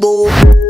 बो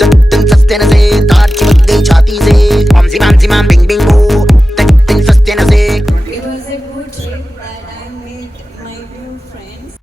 तक तिन सस्ते न से तार चिपक गई छाती से बमसी बमसी माम बिंग बिंग बो तक तिन सस्ते न से It was a good trip that I made my new friends.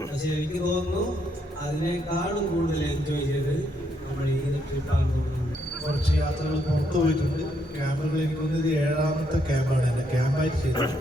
പക്ഷെ എനിക്ക് തോന്നുന്നു അതിനേക്കാളും കൂടുതൽ എൻജോയ് ചെയ്ത് നമ്മൾ ഈ ട്രിപ്പാണ് കുറച്ച് യാത്രകൾ പുറത്തു പോയിട്ടുണ്ട്. ക്യാമ്പുകൾ എനിക്കൊന്ന് ഇത് ഏഴാമത്തെ ക്യാമ്പാണ് എന്റെ ക്യാമ്പായിട്ട് ചെയ്തത്.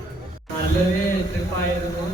നല്ലൊരു ട്രിപ്പായിരുന്നു.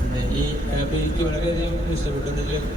പിന്നെ ഈ ആപ്പ് എനിക്ക് വളരെയധികം ഇഷ്ടപ്പെട്ടു.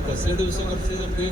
ഫസ്റ്റ് ദിവസം കുറച്ച് നമുക്ക്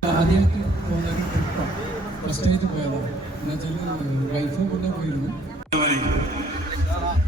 ട്രിപ്പാണ് ആയിട്ട് പോയതാണ് എന്നുവെച്ചാൽ വൈഫ് കൊണ്ടേ പോയിരുന്നു.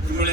നമ്മൾ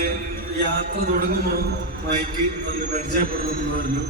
യാത്ര തുടങ്ങുമ്പോൾ മൈക്ക് ഒന്ന് പരിചയപ്പെടുന്നു പറഞ്ഞു.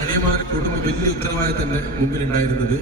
അനിയന്മാരെ കൂടുമ്പോൾ വലിയ ഉത്തരവാദിത്തം എന്റെ മുമ്പിലുണ്ടായിരുന്നത്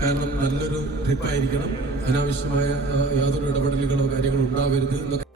കാരണം നല്ലൊരു ട്രിപ്പായിരിക്കണം അനാവശ്യമായ യാതൊരു ഇടപെടലുകളോ കാര്യങ്ങളോ ഉണ്ടാവരുത് എന്നൊക്കെ